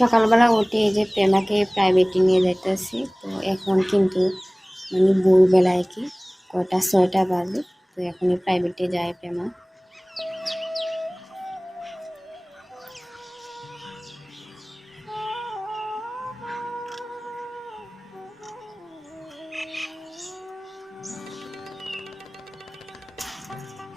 সকালবেলা উঠে এই যে প্রেমাকে প্রাইভেটে নিয়ে যাইতেছি, তো এখন কিন্তু মানে ভোরবেলায় কি কটা ছয়টা বাজে, তো এখনই প্রাইভেটে যায় প্রেমা।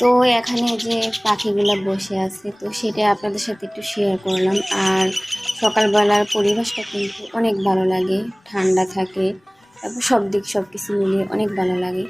তো এখানে যে পাখিগুলো বসে আছে, তো সেটা আপনাদের সাথে একটু শেয়ার করলাম। আর সকালবেলার পরিবেশটা কিন্তু অনেক ভালো লাগে, ঠান্ডা থাকে, তারপর সব দিক সব কিছু মিলিয়ে অনেক ভালো লাগে।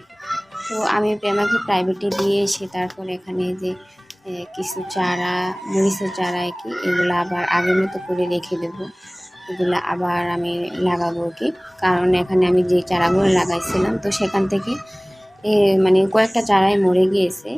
তো আমি প্রেমাকে প্রাইভেটে দিয়ে এসে তারপর এখানে যে কিছু চারা, মরিচের চারা কি, এগুলো আবার আগের মতো করে রেখে দেব। এগুলো আবার আমি লাগাবো কি। কারণ এখানে আমি যে চারাগুলো লাগাইছিলাম, তো সেখান থেকে মানে কয়েকটা চারাই মরে গিয়েছে।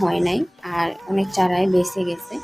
হয় নাই আর অনেক চারাই বেঁচে গেছে।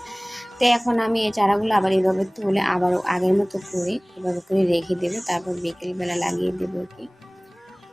তো এখন আমি এই চারাগুলো আবার এভাবে তুলে আবারও আগের মতো করে এভাবে করে রেখে দেবো, তারপর বিকেলবেলা লাগিয়ে দেবো কি।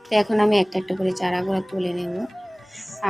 তো এখন আমি একটা একটা করে চারাগুলো তুলে নেব।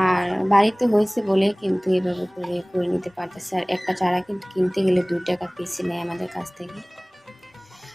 আর বাড়িতে হয়েছে বলে কিন্তু এভাবে করে করে নিতে পারতেছে। আর একটা চারা কিন্তু কিনতে গেলে দুই টাকা পিস নেয় আমাদের কাছ থেকে।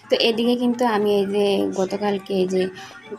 তো এদিকে কিন্তু আমি এই যে গতকালকে এই যে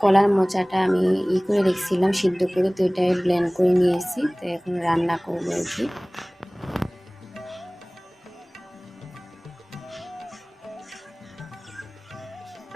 কলার মোচাটা আমি ই করে রেখেছিলাম, সিদ্ধ করে, তো এটা ব্লেন্ড করে নিয়েছি তো এখন রান্না করব আর কি।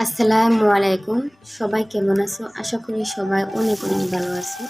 আসসালামু আলাইকুম। সবাই কেমন আছো? আশা করি সবাই অনেক অনেক ভালো আছো।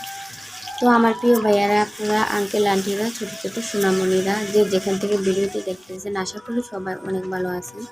তো আমার প্রিয় ভাইয়ারা আপনারা আঙ্কেল আন্টিরা ছোটো ছোটো সোনামণিরা, যে যেখান থেকে ভিডিওটি দেখতেছেন, আশা করি সবাই অনেক ভালো আছেন।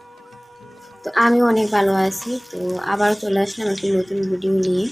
তো আমি অনেক ভালো আছি। তো আবার চলে আসলাম একটি নতুন ভিডিও নিয়ে।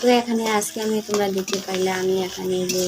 তো এখানে আজকে আমি তোমরা দেখতে পাইলে আমি এখানে যে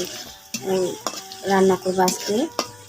রান্না করব আজকে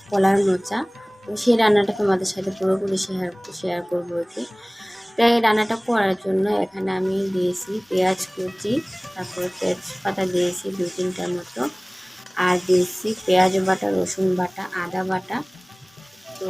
কলার মোচা। তো সেই রান্নাটা তোমাদের সাথে পুরোপুরি শেয়ার শেয়ার করব আর কি। তো এই রান্নাটা করার জন্য এখানে আমি দিয়েছি পেঁয়াজ কুচি, তারপর তেজপাতা দিয়েছি দু তিনটার মতো। আর দিয়েছি পেঁয়াজ বাটা, রসুন বাটা, আদা বাটা। তো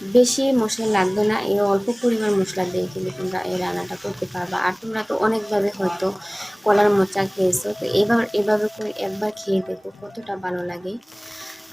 বেশি মশলা লাগবে না, এই অল্প পরিমাণ মশলা দিয়ে কিন্তু তোমরা এই রান্নাটা করতে পারবা। আর তোমরা তো অনেকভাবে হয়তো কলার মোচা খেয়েছো, তো এবার এভাবে করে একবার খেয়ে দেখো কতটা ভালো লাগে।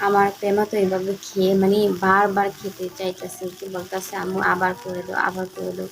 আমার প্রেমা তো এভাবে খেয়ে মানে বারবার খেতে চাইতেছে, কি বলতেছে, আম্মু, আবার করে দাও, আবার করে দাও।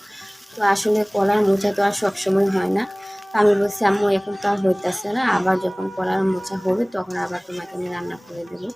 তো আসলে কলার মোচা তো আর সবসময় হয় না। তো আমি বলছি, আম্মু, এখন তো আর হইতেছে না, আবার যখন কলার মোচা হবে তখন আবার তোমাকে আমি রান্না করে দেবো।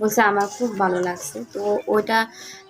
বলছে, আমার খুব ভালো লাগছে। তো ওইটা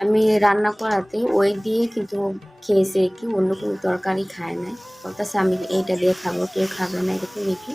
আমি রান্না করাতে ওই দিয়ে কিন্তু খেয়েছে কি, অন্য কোনো তরকারি খায় নাই। বলতেছে, আমি এইটা দিয়ে খাব, কেউ খাবে না এরকম দেখি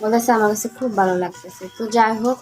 বলতেছে, আমার কাছে খুব ভালো লাগতেছে। তো যাই হোক,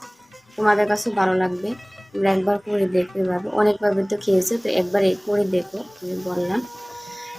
তোমাদের কাছেও ভালো লাগবে। তোমরা একবার করে দেখবে ভাবে। অনেকভাবে তো খেয়েছো, তো একবার এই করে দেখো, আমি বললাম।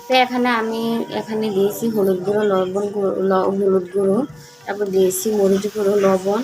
তো এখানে আমি এখানে দিয়েছি হলুদ গুঁড়ো, লবণ গুঁড়ো হলুদ গুঁড়ো, তারপর দিয়েছি মরিচ গুঁড়ো, লবণ।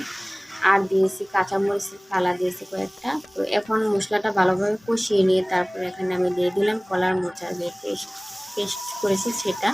আর দিয়েছি, কাঁচামরিচের ফালা দিয়েছি কয়েকটা। তো এখন মশলাটা ভালোভাবে কষিয়ে নিয়ে তারপর এখানে আমি দিয়ে দিলাম কলার মোচার যে পেস্ট পেস্ট করেছি সেটা।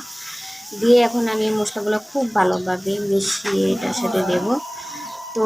দিয়ে এখন আমি মশলাগুলো খুব ভালোভাবে মিশিয়ে এটার সাথে দেব। তো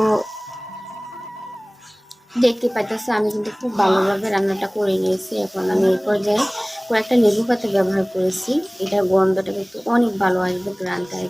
দেখতে পাইতেছে, আমি কিন্তু খুব ভালোভাবে রান্নাটা করে নিয়েছি। এখন আমি এই পর্যায়ে কয়েকটা লেবু পাতা ব্যবহার করেছি। এটার গন্ধটা কিন্তু অনেক ভালো আসবে, গ্রানটা আর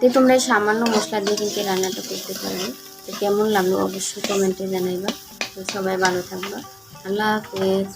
তো তোমরা সামান্য মশলা দিয়ে কিন্তু রান্নাটা করতে পারবে। তো কেমন লাগল অবশ্যই কমেন্টে জানাইবা। তো সবাই ভালো থাকবা। আল্লাহ হাফেজ।